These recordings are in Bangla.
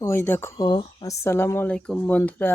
ওই দেখো আসসালামু আলাইকুম বন্ধুরা।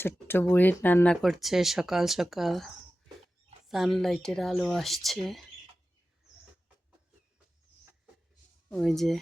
ছোট্ট বুড়ি রান্না করছে সকাল সকাল সানলাইটের আলো আসছে। ওই যে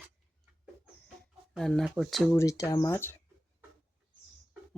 রান্না করছে বুড়িটা আমার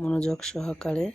মনোযোগ সহকারে।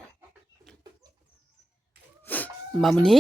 মামনি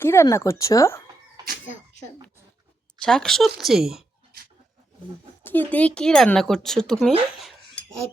কি রান্না করছ? শাক সবজি? কি দিয়ে কি রান্না করছ তুমি?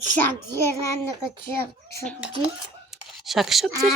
শাক দিয়ে রান্না করছি সবজি। শাক সবজি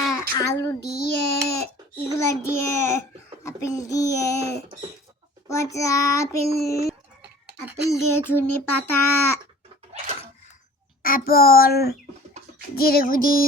আলু দিয়ে এগুলা দিয়ে আপেল দিয়ে পচা আপেল আপেল দিয়ে ধনে পাতা আপল জিরে গুড়ি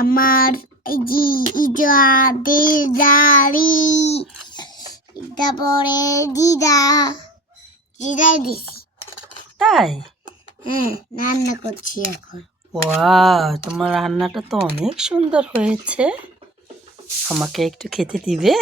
আমার এই ইজা দেদারি তারপরে দিদা দিদাই দিছি। তাই? হ্যাঁ রান্না করছি এখন। ওয়া তোমার রান্নাটা তো অনেক সুন্দর হয়েছে। আমাকে একটু খেতে দিবে?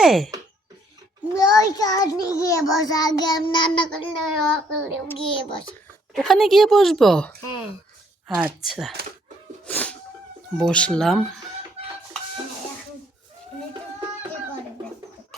ওই কাজে গিয়ে বসা আগে আমি রান্না করলে গিয়ে বসা। ওখানে গিয়ে বসবো? হ্যাঁ। আচ্ছা বসলাম।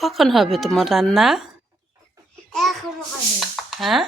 কখন হবে তোমার রান্না? এখনও হবে। হ্যাঁ?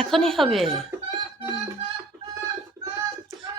এখনই হবে?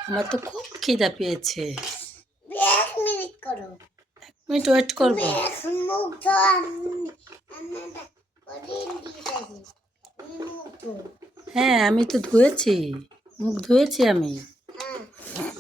আমার তো খুব খিদা পেয়েছে। এক মিনিট করো। এক মিনিট ওয়েট করব। হ্যাঁ আমি তো ধুয়েছি। মুখ ধুয়েছি আমি। হ্যাঁ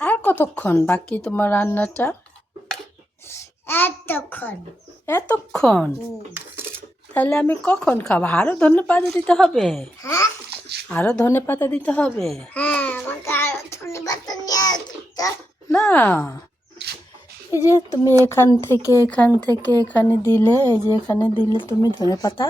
আর কতক্ষণ বাকি তোমার রান্নাটা? এতক্ষণ? এতক্ষণ তাহলে আমি কখন খাব? আরও ধনে পাতা দিতে হবে? হ্যাঁ। আরও ধনে পাতা দিতে হবে? হ্যাঁ না। এই যে তুমি এখান থেকে এখান থেকে এখানে দিলে এই যে এখানে দিলে তুমি ধনে পাতা।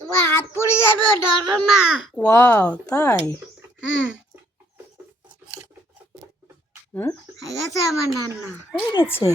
তোমার হাত পড়ে যাবে ডরো না ওয়াও তাই? হয়ে। গেছে আমার রান্না। হয়ে গেছে।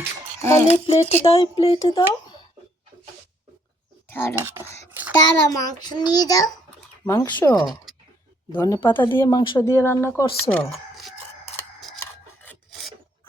তাহলে প্লেটে দাও প্লেটে দাও। তারা মাংস নিয়ে দাও মাংস? ধনে পাতা দিয়ে মাংস দিয়ে রান্না করছ?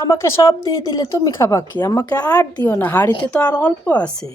আমাকে সব দিয়ে দিলে তুমি খাবা কি? আমাকে আর দিও না হাড়িতে তো আর অল্প আছে।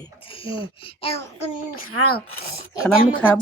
এখন আমি খাব?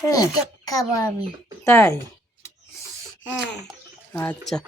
হ্যাঁ। খাব আমি। তাই? হ্যাঁ। আচ্ছা।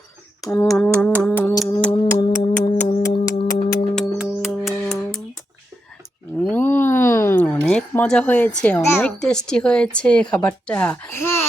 অনেক মজা হয়েছে অনেক টেস্টি হয়েছে খাবারটা। হ্যাঁ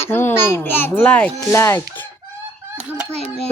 লাইক লাইক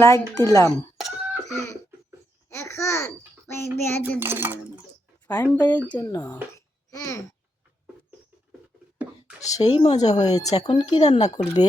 লাইক দিলাম। হ্যাঁ এখন ফাইন ভাইয়ের জন্য? হ্যাঁ। সেই মজা হয়েছে। এখন কি রান্না করবে?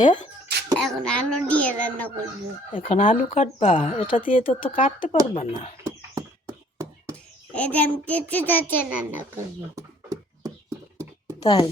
এখন আলু দিয়ে রান্না করব। এখন আলু কাটবা? এটা দিয়ে তো তো কাটতে পারবা না। এই যে আমি চেঁচে চেঁচে রান্না করব। তাই?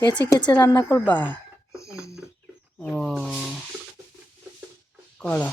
কেচে কেচে রান্না করবা? ও করো।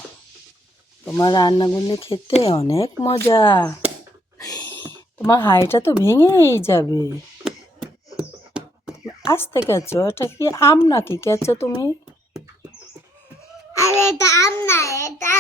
তোমার রান্নাগুলো খেতে অনেক মজা। তোমার হাইটা তো ভেঙেই যাবে। আস্তে কেছো এটা কি আম নাকি? কেছো তুমি? আরে এটা আম না এটা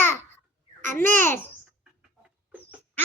আমের।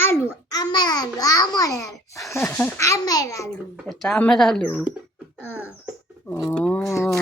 আলু আমার আলু আমার আমের আলু। এটা আমের আলু? ও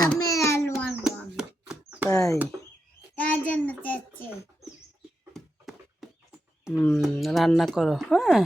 আমের আলু তাই? তার জন্য চেয়েছি হুম রান্না করো হ্যাঁ?